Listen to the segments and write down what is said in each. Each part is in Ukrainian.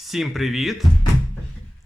Всім привіт!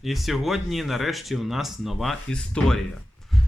І сьогодні, нарешті, у нас нова історія.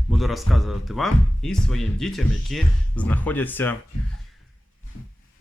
Буду розказувати вам і своїм дітям, які знаходяться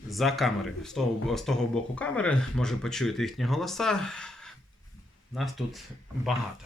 за камери. З того, з того боку камери, може почуєте їхні голоса. Нас тут багато.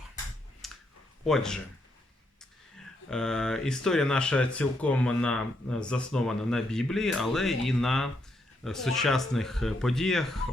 Отже, е, історія наша цілком вона заснована на Біблії, але і на сучасних е, подіях.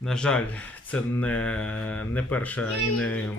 На жаль, це не, не перша і не,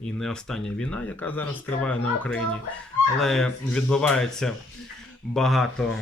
і не остання війна, яка зараз триває на Україні, але відбувається багато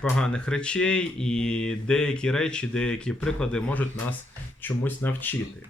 поганих речей, і деякі речі, деякі приклади можуть нас чомусь навчити.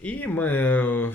І ми е,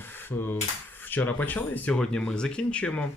вчора почали, сьогодні ми закінчуємо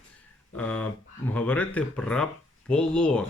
е, говорити про полон.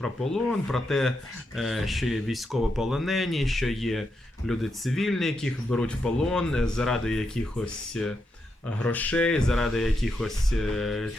Про полон, про те, е, що є військовополонені, що є люди цивільні, яких беруть в полон е, заради якихось е, грошей, заради якихось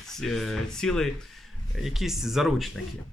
ці- цілей, якісь заручники.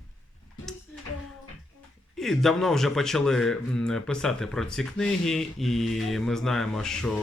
І давно вже почали писати про ці книги, і ми знаємо, що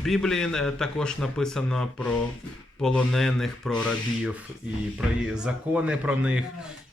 в Біблії також написано про полонених, про рабів і про закони про них,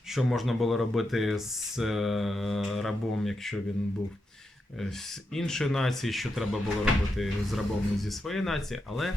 що можна було робити з е, рабом, якщо він був е, з іншої нації, що треба було робити з рабом зі своєї нації, але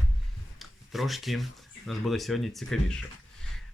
трошки у нас буде сьогодні цікавіше.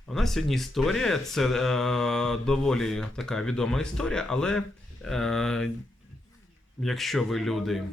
У нас сьогодні історія, це е, доволі така відома історія, але е, якщо ви люди е,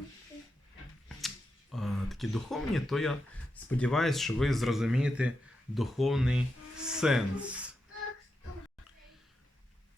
такі духовні, то я сподіваюся, що ви зрозумієте духовний сенс.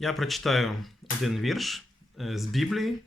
Я прочитаю один вірш е, з Біблії.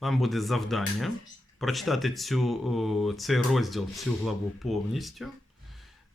Вам буде завдання прочитати цю, цей розділ, цю главу повністю.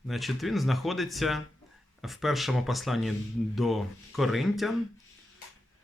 Значить, він знаходиться в першому посланні до Коринтян,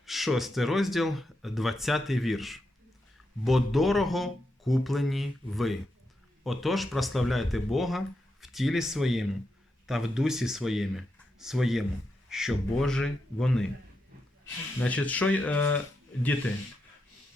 6 розділ, 20 вірш. Бо дорого куплені ви. Отож прославляйте Бога в тілі своєму та в дусі своєму, своєму, що Божі вони. Значить, що, е, діти,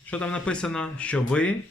що там написано? Що ви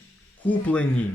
куплені.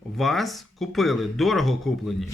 Вас купили, дорого куплені.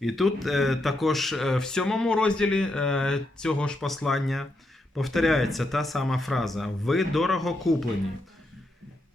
І тут е, також е, в сьомому розділі е, цього ж послання повторяється та сама фраза: Ви дорого куплені.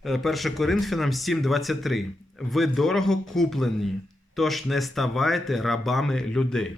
Е, 1 Коринфянам 7:23. Ви дорого куплені, тож не ставайте рабами людей.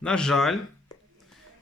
На жаль,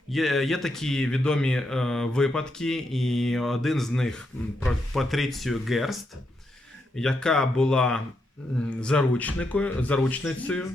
є, є такі відомі е, випадки, і один з них про Патріцію Герст, яка була заручникою, заручницею.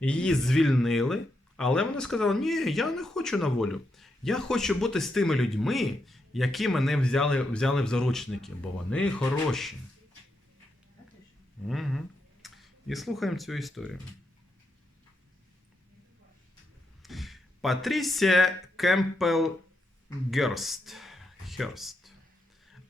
Її звільнили, але вона сказала: Ні, я не хочу на волю. Я хочу бути з тими людьми, які мене взяли, взяли в заручники, бо вони хороші. Угу. І слухаємо цю історію. Патрісія Кемпел Герст.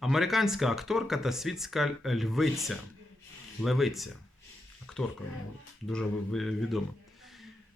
Американська акторка та світська львиця. Левиця. Акторка дуже відома.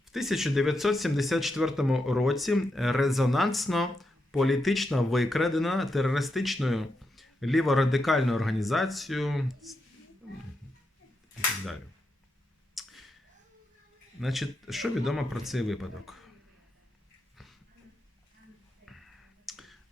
В 1974 році резонансно політично викрадена терористичною ліворадикальною організацією і так далі. Значить, що відомо про цей випадок?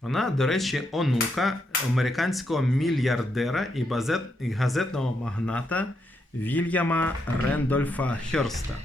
Вона, до речі, онука американського мільярдера і, газетного магната Вільяма Рендольфа Херста.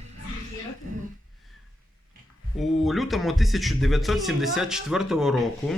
У лютому 1974 року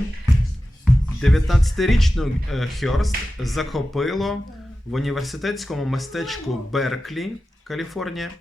19-річну е, Херст захопило в університетському містечку Берклі, Каліфорнія,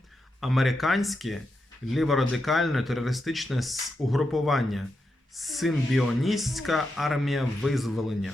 американське ліворадикальне терористичне угрупування Симбіоністська армія визволення.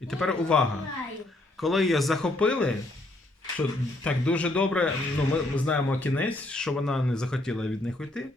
І тепер увага. Коли її захопили, то так дуже добре. Ну, ми, ми знаємо кінець, що вона не захотіла від них уйти.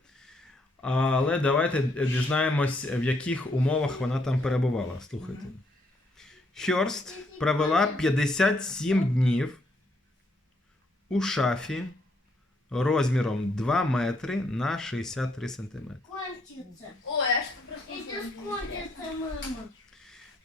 Але давайте дізнаємось, в яких умовах вона там перебувала. Слухайте. Хьорст провела 57 днів у шафі розміром 2 метри на 63 сантиметри. Ой,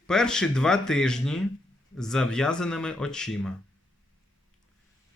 Перші два тижні з зав'язаними очима.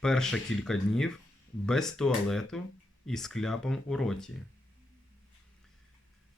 Перша кілька днів без туалету і з кляпом у роті.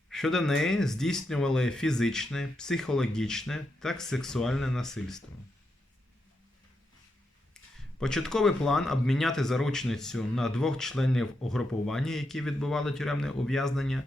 Щодо неї здійснювали фізичне, психологічне та сексуальне насильство. Початковий план обміняти заручницю на двох членів угрупування, які відбували тюремне ув'язнення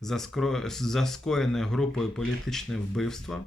за, скоєне групою політичне вбивство,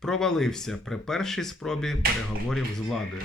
провалився при першій спробі переговорів з владою.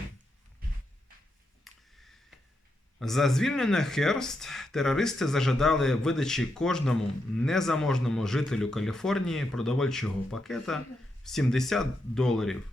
За звільнення Херст терористи зажадали видачі кожному незаможному жителю Каліфорнії продовольчого пакета в 70 доларів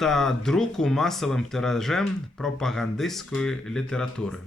та друку масовим тиражем пропагандистської літератури.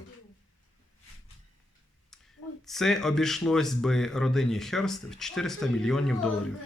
Це обійшлось би родині Херст в 400 мільйонів доларів.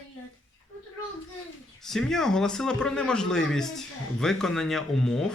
Сім'я оголосила про неможливість виконання умов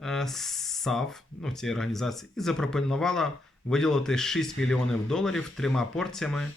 е, САВ ну, цієї організації і запропонувала виділити 6 мільйонів доларів трьома порціями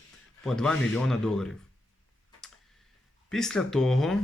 по 2 мільйона доларів. Після того,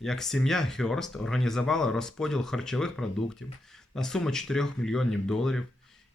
як сім'я Хьорст організувала розподіл харчових продуктів на суму 4 мільйонів доларів,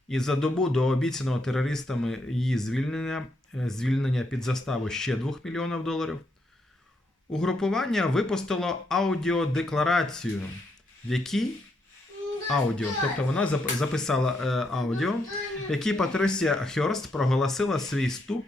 і за добу до обіцяного терористами її звільнення, е, звільнення під заставу ще 2 мільйонів доларів, угрупування випустило аудіодекларацію, в якій аудіо, тобто вона записала е, аудіо, в якій Патрисія Хьорст проголосила свій вступ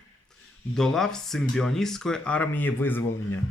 до лав симбіоністської армії визволення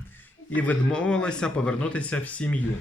і відмовилася повернутися в сім'ю.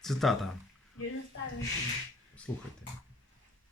Цитата. Слухайте.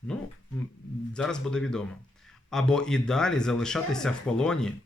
Ну, зараз буде відомо. Або і далі залишатися в полоні,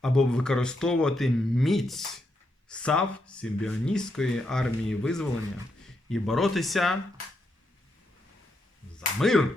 або використовувати міць САВ симбіоністської армії визволення і боротися за мир.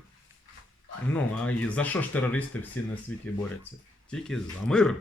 Ну, а за що ж терористи всі на світі борються? Тільки за мир.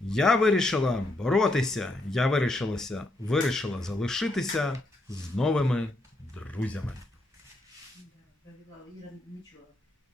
Я вирішила боротися. Я вирішилася, вирішила залишитися з новими друзями.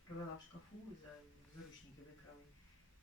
Провела в шкафу і за заручники викрали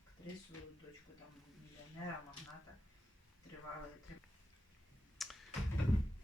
актрису, дочку там мільйонера, магната. Тривали три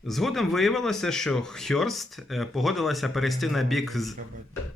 Згодом виявилося, що Хьорст е, погодилася перейти на бік, з-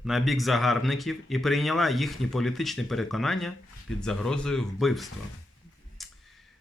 на бік загарбників і прийняла їхні політичні переконання під загрозою вбивства.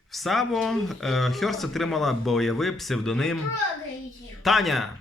В САВО е, Хьорст отримала бойовий псевдоним Таня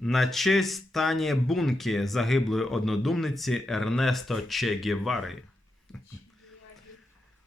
на честь Тані Бунки, загиблої однодумниці Ернесто Че Гевари.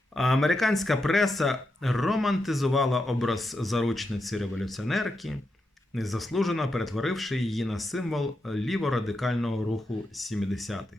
Американська преса романтизувала образ заручниці революціонерки, незаслужено перетворивши її на символ ліворадикального руху 70-х.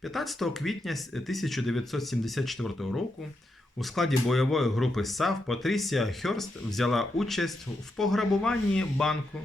15 квітня 1974 року у складі бойової групи САВ Патрісія Хьорст взяла участь в пограбуванні банку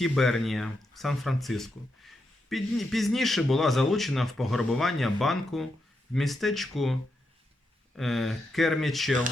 Хібернія в Сан-Франциско. Пізніше була залучена в пограбування банку в містечку е, Кермічел,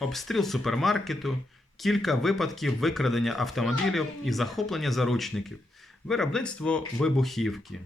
обстріл супермаркету, кілька випадків викрадення автомобілів і захоплення заручників, виробництво вибухівки.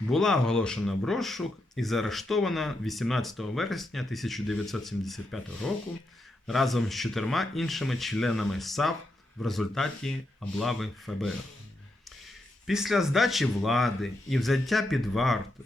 Була оголошена в розшук і заарештована 18 вересня 1975 року разом з чотирма іншими членами САВ в результаті облави ФБР. Після здачі влади і взяття під варту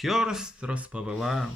Хьорст розповіла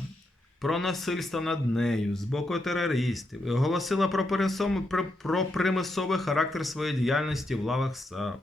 про насильство над нею з боку терористів і оголосила про, пересом- про, про примусовий характер своєї діяльності в лавах САП.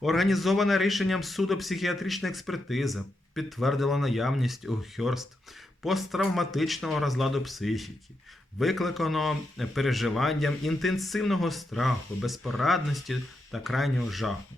Організована рішенням суду психіатрична експертиза підтвердила наявність у Хьорст посттравматичного розладу психіки, викликаного переживанням інтенсивного страху, безпорадності та крайнього жаху.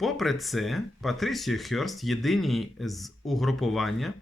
Попри це, Патрісію Хьорст, єдиній з угрупування,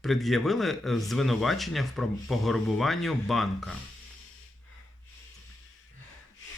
пред'явили е, звинувачення в пограбуванню банка.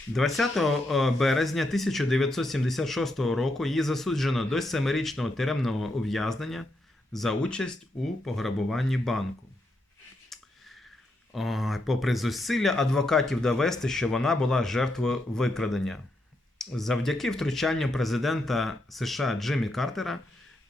20 е, березня 1976 року її засуджено до 7-річного тюремного ув'язнення за участь у пограбуванні банку. Попри зусилля адвокатів довести, що вона була жертвою викрадення. Завдяки втручанню президента США Джиммі Картера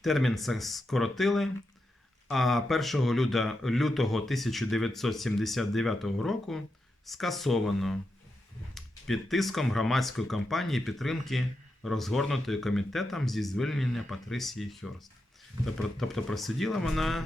термін це скоротили, А 1 люда- лютого 1979 року скасовано під тиском громадської кампанії підтримки розгорнутої комітетом зі звільнення Патрисії Хьорст. Тобто, просиділа вона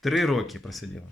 три роки просиділа.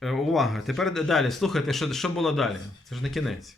Е, Увага! Тепер далі. Слухайте, що, що було далі? Це ж не кінець.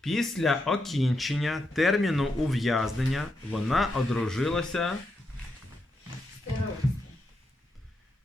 Після окінчення терміну ув'язнення вона одружилася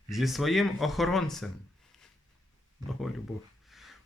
зі своїм охоронцем. О, любов.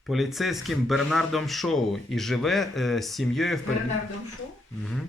Поліцейським Бернардом Шоу і живе е, з сім'єю в перед... Бернардом Шоу? Угу.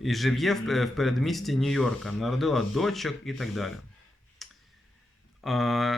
І живе в, е, в передмісті Нью-Йорка, народила дочок і так далі.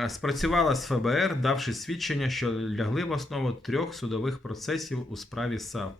Спрацювала з ФБР, давши свідчення, що лягли в основу трьох судових процесів у справі САП.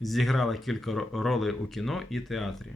Зіграла кілька ро- ролей у кіно і театрі.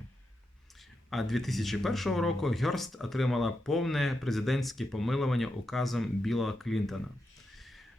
А 2001 року Герст отримала повне президентське помилування указом Біла Клінтона.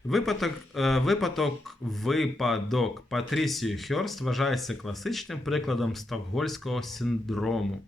Випадок, е, випадок, випадок Патрісії Хьорст вважається класичним прикладом стокгольського синдрому,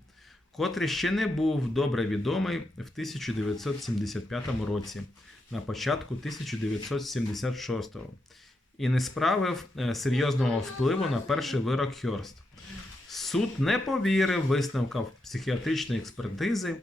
котрий ще не був добре відомий в 1975 році, на початку 1976 і не справив е, серйозного впливу на перший вирок Хьорст. Суд не повірив висновкам психіатричної експертизи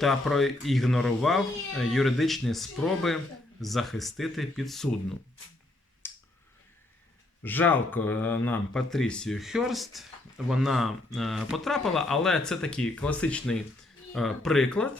та проігнорував е, юридичні спроби захистити підсудну. Жалко е, нам Патрісію Хьорст. Вона е, потрапила, але це такий класичний е, приклад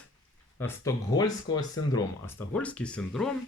стокгольського синдрому. А стокгольський синдром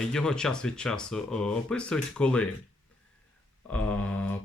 його час від часу описують, коли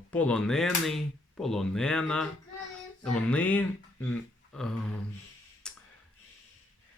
полонений, полонена, вони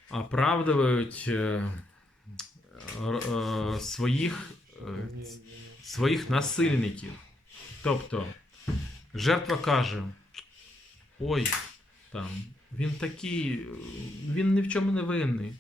оправдують своїх, своїх насильників. Тобто, жертва каже: Ой, там, він такий, він ні в чому не винний.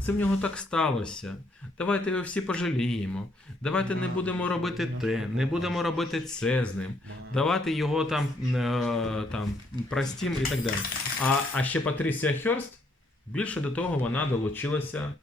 Це в нього так сталося. Давайте його всі пожаліємо. Давайте не будемо робити те, не будемо робити це з ним. Давати його там, е, там простім і так далі. А, а ще Патрісія Хьорст, більше до того, вона долучилася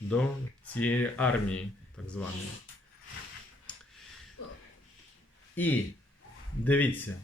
до цієї армії, так званої. І дивіться.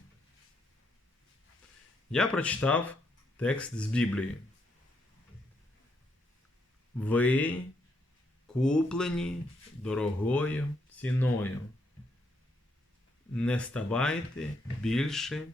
Я прочитав текст з Біблії. Ви куплені дорогою ціною. Не ставайте більше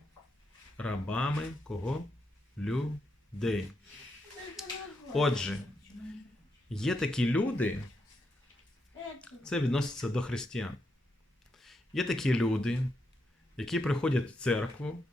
рабами кого? Людей. Отже, є такі люди, це відноситься до християн. Є такі люди, які приходять в церкву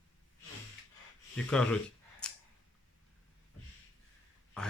і кажуть, а,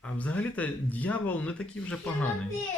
а взагалі-то дьявол не такий вже поганий.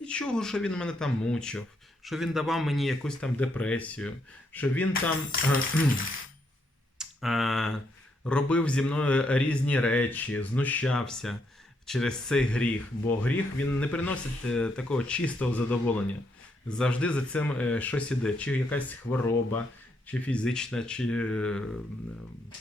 Нічого, що він мене там мучив, що він давав мені якусь там депресію, що він там е, робив зі мною різні речі, знущався через цей гріх. Бо гріх він не приносить е, такого чистого задоволення. Завжди за цим е, щось іде, чи якась хвороба, чи фізична, чи е,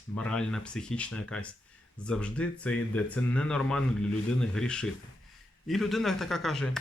моральна, психічна якась. Завжди це йде. Це ненормально для людини грішити. І людина така каже: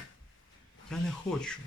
Я не хочу.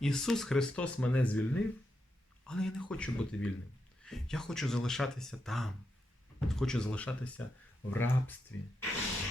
Ісус Христос мене звільнив, але я не хочу бути вільним. Я хочу залишатися там. Хочу залишатися в рабстві.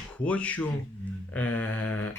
Хочу е,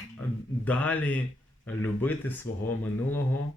далі любити свого минулого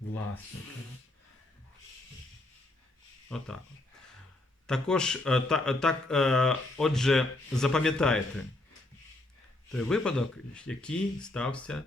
власника. Отак. Також, е, та, так, е, отже, запам'ятайте той випадок, який стався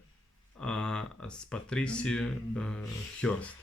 з Патрісією е, Хьорст.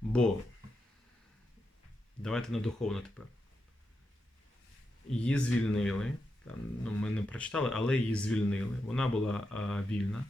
Бо, давайте на духовно тепер. Її звільнили. Ну, ми не прочитали, але її звільнили. Вона була вільна.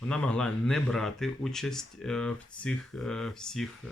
Вона могла не брати участь е, в цих е, всіх е,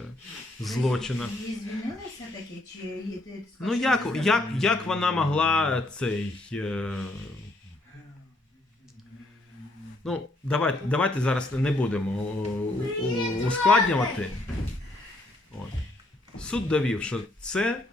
злочинах. Її звільнилися такі, чи Ну як, як, як вона могла цей. Е... Ну, давайте, давайте зараз не будемо ускладнювати. От. Суд довів, що це,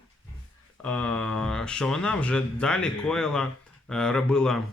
що вона вже далі коїла, робила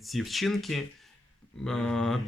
ці вчинки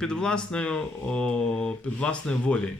під власною, о, під власною волею.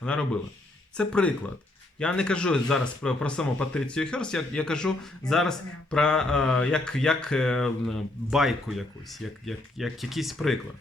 Вона робила. Це приклад. Я не кажу зараз про, про саму Патрицію Херс, я, я кажу зараз про е, як, як е, байку якусь, як, як, як якийсь приклад.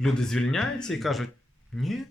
Люди звільняються і кажуть: ні,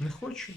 не хочу.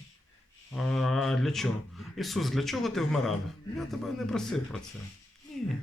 А для чого? Ісус, для чого ти вмирав? Я тебе не просив про це. Ні.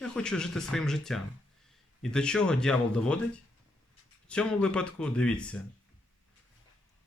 Я хочу жити своїм життям. І до чого дьявол доводить? В цьому випадку, дивіться,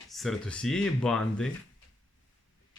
серед усієї банди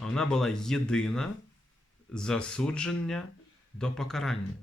вона була єдина засудження до покарання.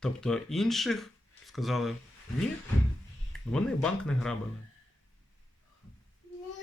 Тобто інших сказали, ні, вони банк не грабили.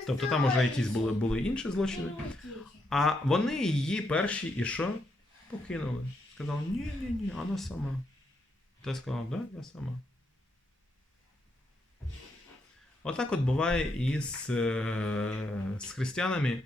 Тобто там вже якісь були, були інші злочини. А вони її перші і що? Покинули. Сказали, ні, ні, ні, вона сама. Та сказала, да, я сама. Отак от буває і з, е, з християнами.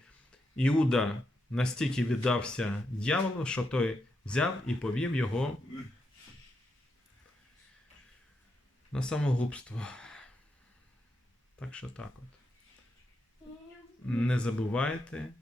Іуда настільки віддався дьяволу, що той взяв і повів його на самогубство. Так що так от. Не забувайте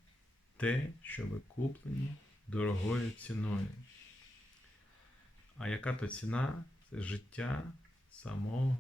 те, що ви куплені дорогою ціною. А яка то ціна? Це життя самого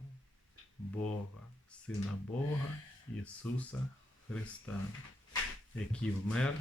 Бога, Сина Бога Ісуса Христа, який вмер.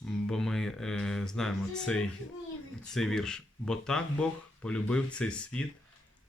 Бо ми е, знаємо цей, цей вірш. Бо так Бог полюбив цей світ,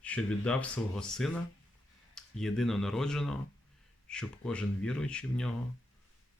що віддав свого Сина, єдинонародженого, щоб кожен віруючий в нього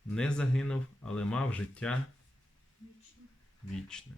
не загинув, але мав життя вічне.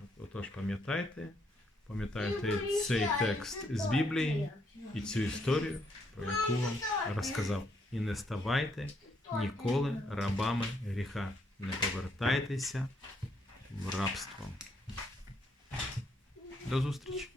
От- Отож, пам'ятайте, пам'ятайте цей текст з Біблії і цю історію, про яку вам розказав. І не ставайте ніколи рабами гріха. Не повертайтеся в рабство. До зустрічі!